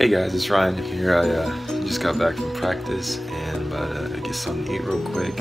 Hey guys, it's Ryan here. I uh, just got back from practice and about to get something to eat real quick.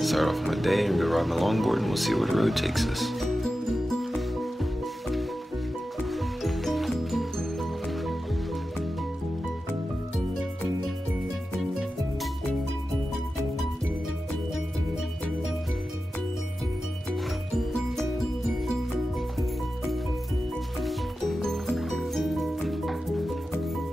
Start off my day and go ride my longboard and we'll see where the road takes us.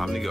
Time to go.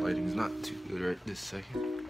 Lighting's not too good right this second.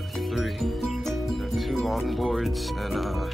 Got three. Two longboards and uh,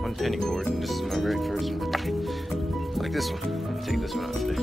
one penny board. And this is my very first one. Like this one. I'm gonna take this one out today.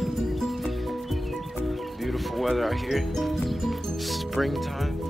Beautiful weather out here. Springtime.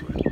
This way.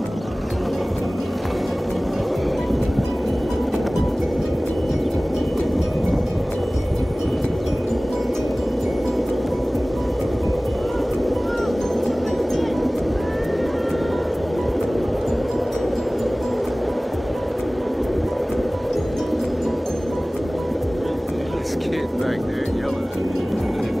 This kid back there yelling at me.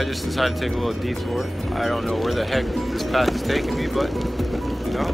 I just decided to take a little detour. I don't know where the heck this path is taking me, but you know,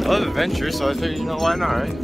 I love adventure, so I figured, you know, why not, right?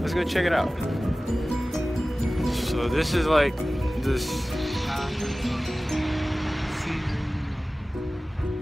Let's go check it out. So this is like this.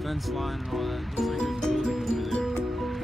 fence line and all that. Looks like there's building over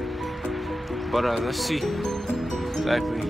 there. But uh, let's see exactly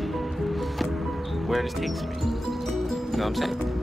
where this takes me. You know what I'm saying?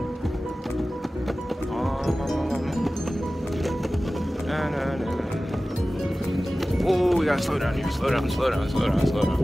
Oh, we gotta slow down here. Slow down, slow down, slow down, slow down.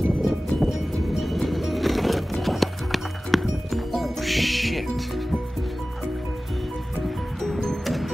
Oh shit!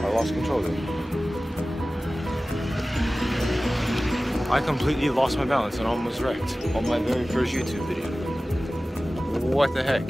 I lost control there. I completely lost my balance and almost wrecked on my very first YouTube video. What the heck?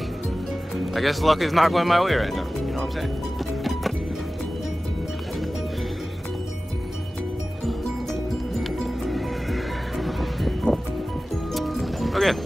I guess luck is not going my way right now. You know what I'm saying? Okay.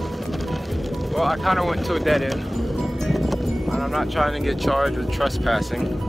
Well, I kind of went to a dead end. And I'm not trying to get charged with trespassing.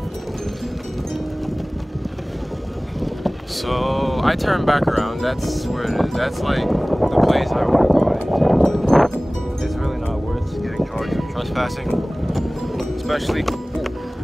So I turned back around. That's where it is. That's like the place I would have gone into. It's really not worth getting charged for trespassing, especially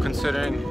considering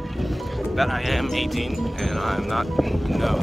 that I am 18 and I'm not, know,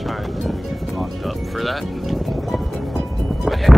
trying to get locked up for that. But. Yeah.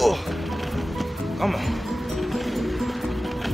Oh, come on.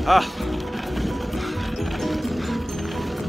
Ah.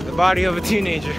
The body of a teenager.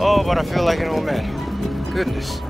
Oh, but I feel like an old man. Goodness.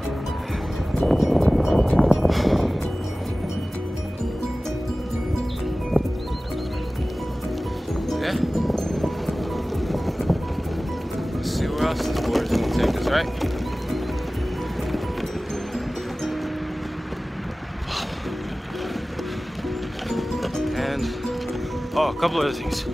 Oh, a couple other things.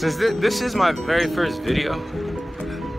Since thi- this is my very first video,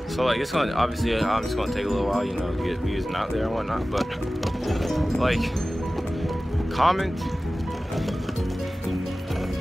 so like it's gonna obviously I'm just gonna take a little while, you know, to get views and out there and whatnot. But like, comment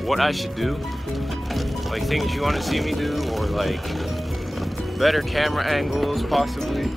what I should do, like things you want to see me do, or like better camera angles possibly.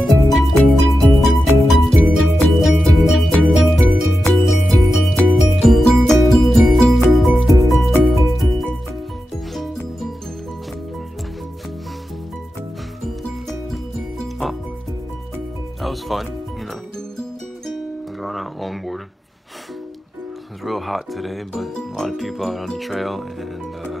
People out on the trail, and uh,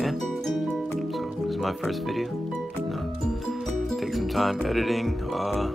yeah. So this is my first video. Know, take some time editing. Uh,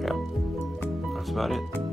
yeah, that's about it.